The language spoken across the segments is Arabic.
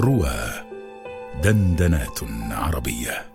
روى دندنات عربية.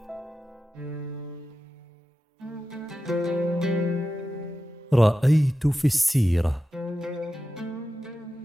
رأيت في السيرة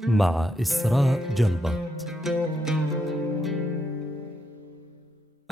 مع إسراء جلبط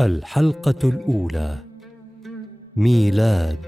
الحلقة الأولى ميلاد.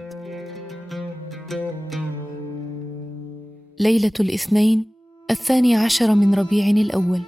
ليلة الاثنين الثاني عشر من ربيع الأول.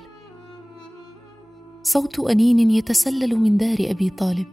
صوت أنين يتسلل من دار أبي طالب.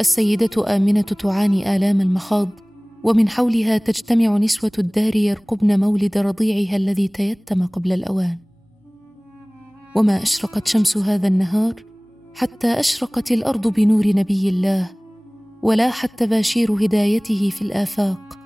السيدة آمنة تعاني آلام المخاض ومن حولها تجتمع نسوة الدار يرقبن مولد رضيعها الذي تيتم قبل الأوان. وما أشرقت شمس هذا النهار حتى أشرقت الأرض بنور نبي الله ولاحت تباشير هدايته في الآفاق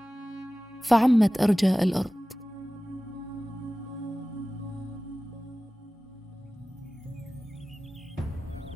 فعمت أرجاء الأرض.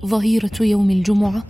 ظهيرة يوم الجمعة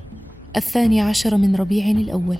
الثاني عشر من ربيع الأول.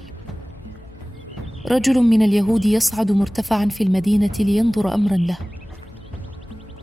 رجل من اليهود يصعد مرتفعا في المدينة لينظر أمرا له.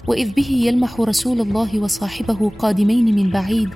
وإذ به يلمح رسول الله وصاحبه قادمين من بعيد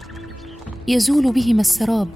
يزول بهما السراب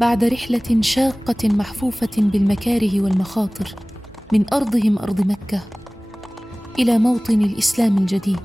بعد رحلة شاقة محفوفة بالمكاره والمخاطر من أرضهم أرض مكة إلى موطن الإسلام الجديد.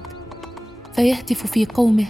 فيهتف في قومه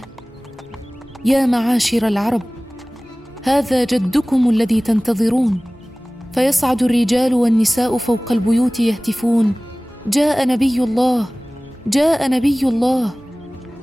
يا معاشر العرب هذا جدكم الذي تنتظرون. فيصعد الرجال والنساء فوق البيوت يهتفون. جاء نبي الله جاء نبي الله.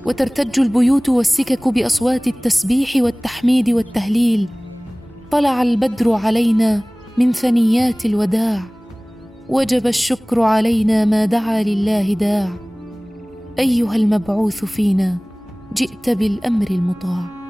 وترتج البيوت والسكك بأصوات التسبيح والتحميد والتهليل. طلع البدر علينا من ثنيات الوداع. وجب الشكر علينا ما دعا لله داع. أيها المبعوث فينا. جئت بالأمر المطاع.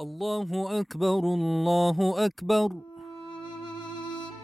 الله أكبر الله أكبر.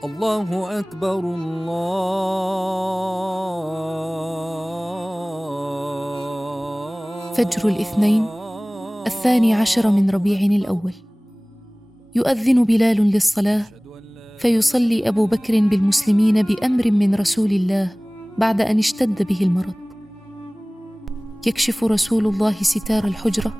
الله أكبر الله فجر الاثنين الثاني عشر من ربيع الأول. يؤذن بلال للصلاة فيصلي أبو بكر بالمسلمين بأمر من رسول الله بعد أن اشتد به المرض. يكشف رسول الله ستار الحجرة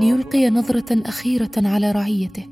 ليلقي نظرة أخيرة على رعيته.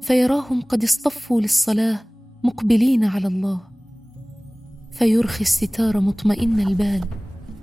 فيراهم قد اصطفوا للصلاة مقبلين على الله. فيرخي الستار مطمئن البال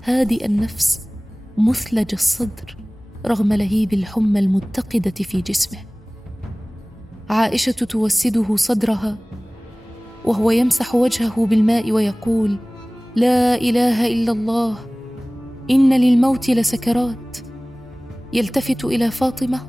هادئ النفس مثلج الصدر رغم لهيب الحمى المتقدة في جسمه. عائشة توسده صدرها وهو يمسح وجهه بالماء ويقول لا إله إلا الله إن للموت لسكرات. يلتفت إلى فاطمة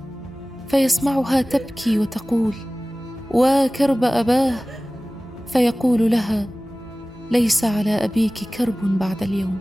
فيسمعها تبكي وتقول وكرب أباه. فيقول لها ليس على أبيك كرب بعد اليوم.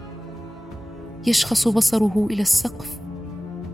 يشخص بصره إلى السقف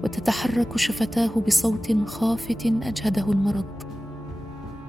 وتتحرك شفتاه بصوت خافت أجهده المرض.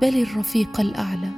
بل الرفيق الأعلى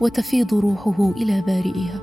وتفيض روحه إلى بارئها.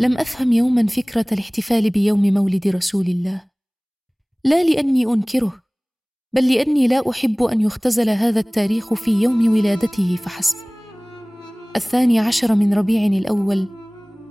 لم أفهم يوما فكرة الاحتفال بيوم مولد رسول الله. لا لأني أنكره بل لأني لا أحب أن يختزل هذا التاريخ في يوم ولادته فحسب. الثاني عشر من ربيع الأول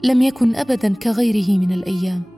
لم يكن ابدا كغيره من الأيام.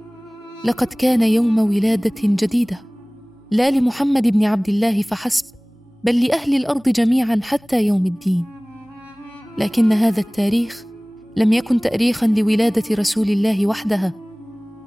لقد كان يوم ولادة جديدة. لا لمحمد بن عبد الله فحسب بل لأهل الأرض جميعا حتى يوم الدين. لكن هذا التاريخ لم يكن تاريخا لولادة رسول الله وحدها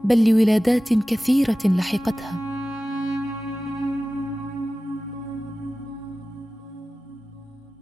بل لولادات كثيرة لحقتها.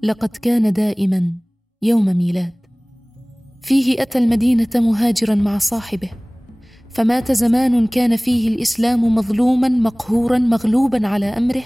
لقد كان دائما يوم ميلاد. فيه أتى المدينة مهاجرا مع صاحبه. فمات زمان كان فيه الإسلام مظلوما مقهورا مغلوبا على أمره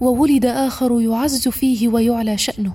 وولد آخر يعز فيه ويعلى شأنه.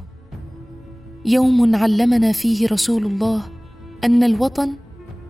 يوم علمنا فيه رسول الله أن الوطن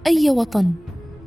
أي وطن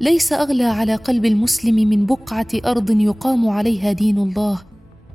ليس أغلى على قلب المسلم من بقعة أرض يقام عليها دين الله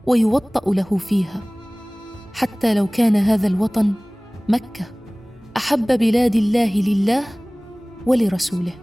ويوطأ له فيها. حتى لو كان هذا الوطن مكة أحب بلاد الله لله ولرسوله.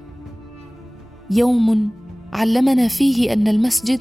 يوم علمنا فيه أن المسجد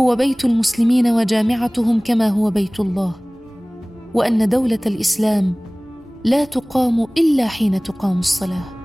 هو بيت المسلمين وجامعتهم كما هو بيت الله وأن دولة الإسلام لا تقام إلا حين تقام الصلاة.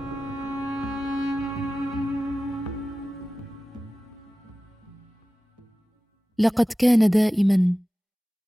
لقد كان دائما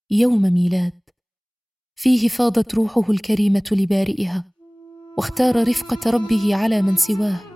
يوم ميلاد فيه فاضت روحه الكريمة لبارئها واختار رفقة ربه على من سواه.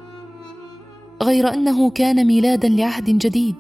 غير أنه كان ميلادا لعهد جديد.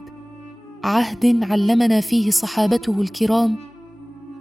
عهد علمنا فيه صحابته الكرام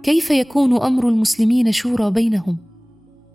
كيف يكون أمر المسلمين شورى بينهم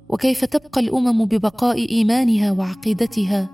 وكيف تبقى الأمم ببقاء إيمانها وعقيدتها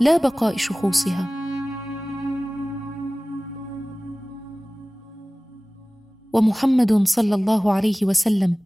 لا بقاء شخوصها. ومحمد صلى الله عليه وسلم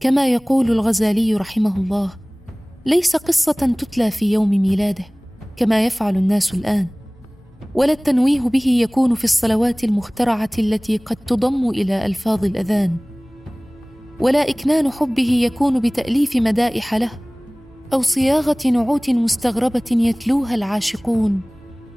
كما يقول الغزالي رحمه الله ليس قصة تتلى في يوم ميلاده. كما يفعل الناس الآن. ولا التنويه به يكون في الصلوات المخترعة التي قد تضم إلى ألفاظ الأذان. ولا إكنان حبه يكون بتأليف مدائح له أو صياغة نعوت مستغربة يتلوها العاشقون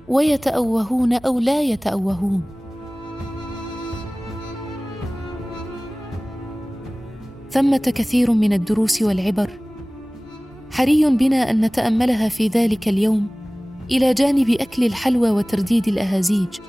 ويتأوهون أو لا يتأوهون. ثمة كثير من الدروس والعبر. حري بنا أن نتأملها في ذلك اليوم. إلى جانب أكل الحلوى وترديد الأهازيج.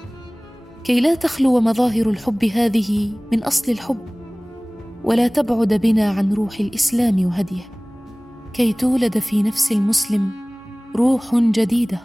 كي لا تخلو مظاهر الحب هذه من أصل الحب ولا تبعد بنا عن روح الإسلام وهديه. كي تولد في نفس المسلم روح جديدة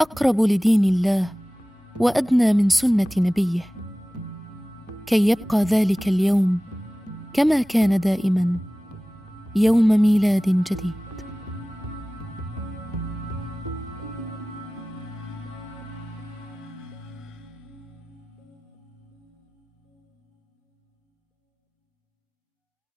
أقرب لدين الله وأدنى من سنة نبيه. كي يبقى ذلك اليوم كما كان دائما يوم ميلاد جديد.